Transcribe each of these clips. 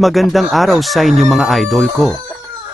Magandang araw sa inyo mga idol ko.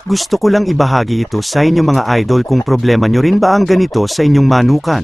Gusto ko lang ibahagi ito sa inyo mga idol kung problema nyo rin ba ang ganito sa inyong manukan.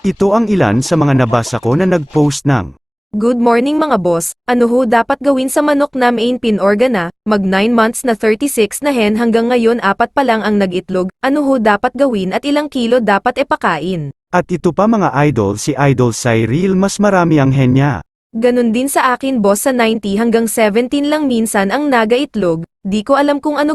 Ito ang ilan sa mga nabasa ko na nag-post ng Good morning mga boss, ano ho dapat gawin sa manok na main pin organ na, mag 9 months na 36 na hen hanggang ngayon apat pa lang ang nag-itlog, ano ho dapat gawin at ilang kilo dapat epakain. At ito pa mga idol si Idol Cyril mas marami ang hen niya. Ganon din sa akin boss sa 90 hanggang 17 lang minsan ang naga-itlog, di ko alam kung ano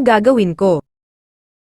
gagawin ko.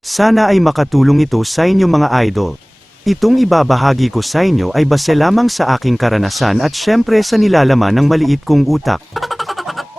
Sana ay makatulong ito sa inyo mga idol. Itong ibabahagi ko sa inyo ay base lamang sa aking karanasan at syempre sa nilalaman ng maliit kong utak.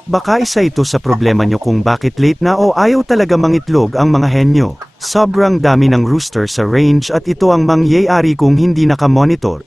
Baka isa ito sa problema nyo kung bakit late na o ayaw talaga mangitlog ang mga hen nyo. Sobrang dami ng rooster sa range at ito ang mangyayari kung hindi nakamonitor.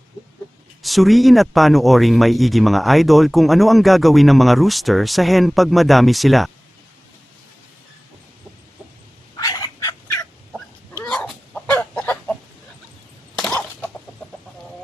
Suriin at panooring maiigi mga idol kung ano ang gagawin ng mga rooster sa hen pag madami sila.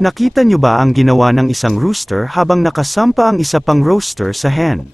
Nakita nyo ba ang ginawa ng isang rooster habang nakasampa ang isa pang rooster sa hen?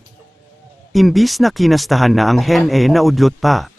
Imbis na kinastahan na ang hen eh naudlot pa.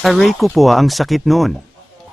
Aray ko po ang sakit nun.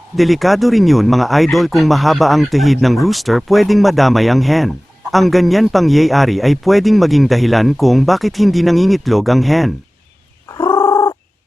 Delikado rin yun mga idol kung mahaba ang tehid ng rooster pwedeng madamay ang hen. Ang ganyan pangyayari ay pwedeng maging dahilan kung bakit hindi nangingitlog ang hen.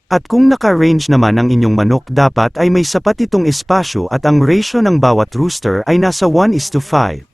At kung naka-range naman ang inyong manok dapat ay may sapat itong espasyo at ang ratio ng bawat rooster ay nasa 1 is to 5.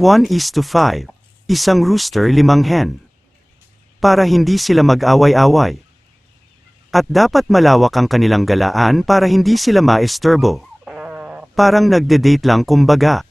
1 is to 5. Isang rooster limang hen. Para hindi sila mag-away-away. At dapat malawak ang kanilang galaan para hindi sila maesturbo. Parang nagde-date lang kumbaga.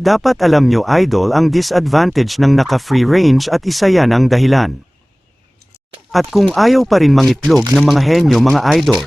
Dapat alam nyo idol ang disadvantage ng naka-free range at isa yan ang dahilan. At kung ayaw pa rin mangitlog ng mga henyo mga idol,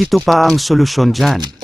ito pa ang solusyon dyan.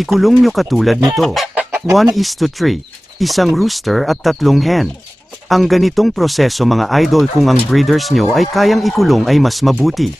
Ikulong nyo katulad nito. 1 is to 3. Isang rooster at tatlong hen. Ang ganitong proseso mga idol kung ang breeders nyo ay kayang ikulong ay mas mabuti.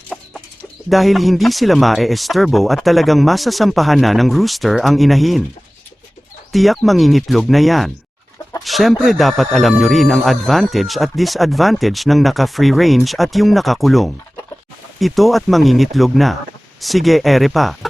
Dahil hindi sila mae-esturbo at talagang masasampahan na ng rooster ang inahin. Tiyak mangingitlog na yan. Siyempre dapat alam nyo rin ang advantage at disadvantage ng naka-free range at yung nakakulong. Ito at mangingitlog na. Sige ere pa.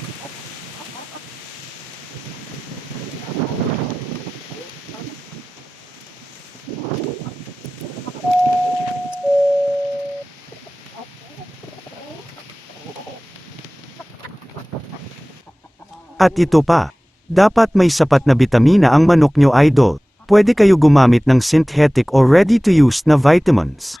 At ito pa. Dapat may sapat na bitamina ang manok nyo idol. Pwede kayo gumamit ng synthetic or ready-to-use na vitamins.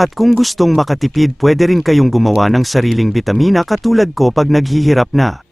At kung gustong makatipid pwede rin kayong gumawa ng sariling bitamina katulad ko pag naghihirap na.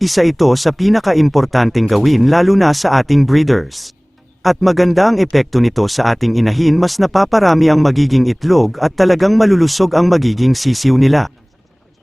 Isa ito sa pinaka-importanting gawin lalo na sa ating breeders. At maganda ang epekto nito sa ating inahin mas napaparami ang magiging itlog at talagang malulusog ang magiging sisiw nila.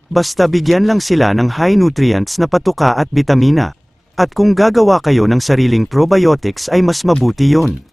Basta bigyan lang sila ng high nutrients na patuka at bitamina. At kung gagawa kayo ng sariling probiotics ay mas mabuti yon.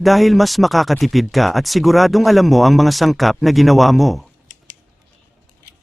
Dahil mas makakatipid ka at siguradong alam mo ang mga sangkap na ginawa mo.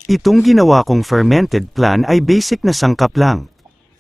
Itong ginawa kong fermented plan ay basic na sangkap lang.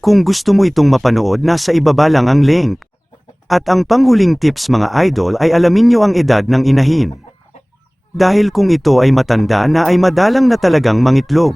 Kung gusto mo itong mapanood nasa ibaba lang ang link. At ang panghuling tips mga idol ay alamin nyo ang edad ng inahin. Dahil kung ito ay matanda na ay madalang na talagang mangitlog.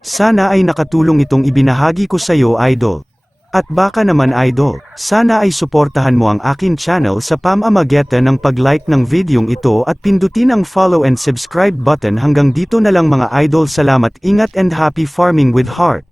Sana ay nakatulong itong ibinahagi ko sa iyo idol. At baka naman idol, sana ay suportahan mo ang akin channel sa pamamagitan ng pag-like ng videong ito at pindutin ang follow and subscribe button hanggang dito na lang mga idol salamat ingat and happy farming with heart.